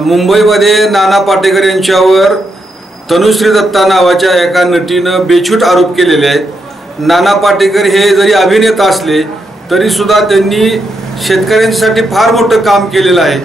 मुंबईमध्ये नाना पाटेकर यांच्यावर तनुश्री दत्ता नावाच्या एका नटीनं बेछूट आरोप केलेले आहेत. नाना पाटेकर हे जरी अभिनेता असले तरीसुद्धा त्यांनी शेतकऱ्यांसाठी फार मोठं काम केलेलं आहे.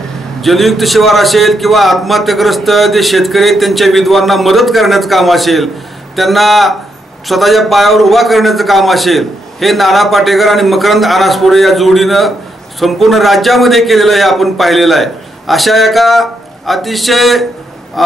जलयुक्त शिवार असेल किंवा आत्महत्याग्रस्त जे शेतकरी आहेत त्यांच्या विधवांना मदत करण्याचं काम असेल त्यांना स्वतःच्या पायावर उभा करण्याचं काम असेल हे नाना पाटेकर आणि मकरंद आनासपुरे या जोडीनं संपूर्ण राज्यामध्ये केलेलं हे आपण पाहिलेलं आहे. अशा एका अतिशय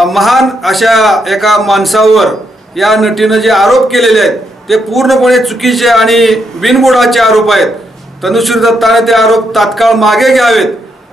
महान अशा एका माणसावर या नटीनं जे आरोप केलेले आहेत ते पूर्णपणे चुकीचे आणि बिनबुडाचे आरोप आहेत. तनुश्री दत्ताने ते आरोप तात्काळ मागे घ्यावेत.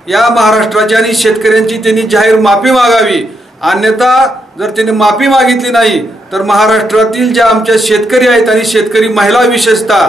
या महाराष्ट्राची आणि शेतकऱ्यांची त्यांनी जाहीर माफी मागावी. अन्यथा जर त्यांनी माफी मागितली नाही तर महाराष्ट्रातील ज्या आमच्या शेतकरी आहेत आणि शेतकरी महिला विशेषतः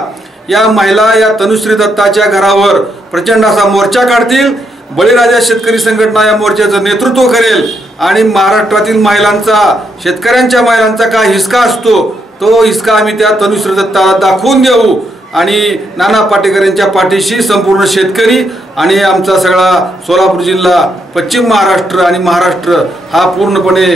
या महिला या तनुश्री दत्ताच्या घरावर प्रचंड असा मोर्चा काढतील. बळीराजा शेतकरी संघटना या मोर्चाचं नेतृत्व करेल आणि महाराष्ट्रातील महिलांचा शेतकऱ्यांच्या महिलांचा काय हिसका असतो तो हिसका आम्ही त्या तनुश्री दत्ताला दाखवून देऊ. आणि नाना पाटेकर यांच्या पाठीशी संपूर्ण शेतकरी आणि आमचा सगळा सोलापूर जिल्हा पश्चिम महाराष्ट्र आणि महाराष्ट्र हा पूर्णपणे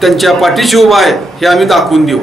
त्यांच्या पाठीशी उभा आहे हे आम्ही दाखवून देऊ.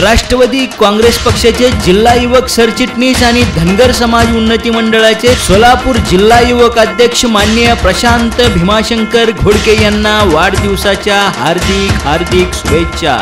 राष्ट्रवादी काँग्रेस पक्षाचे जिल्हा युवक सरचिटणीस आणि धनगर समाज उन्नती मंडळाचे सोलापूर जिल्हा युवक अध्यक्ष माननीय प्रशांत भीमाशंकर घोडके यांना वाढदिवसाच्या हार्दिक हार्दिक शुभेच्छा.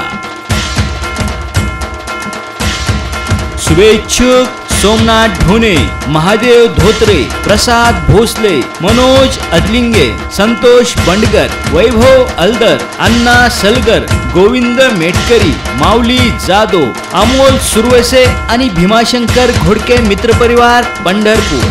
शुभेच्छुक सोमनाथ ढोणे महादेव धोत्रे प्रसाद भोसले मनोज अदलिंगे संतोष बंडगर वैभव अलदर अण्णा सलगर गोविंद मेटकरी माऊली जाधव अमोल सुरवसे आणि भीमाशंकर घोडके मित्रपरिवार पंढरपूर.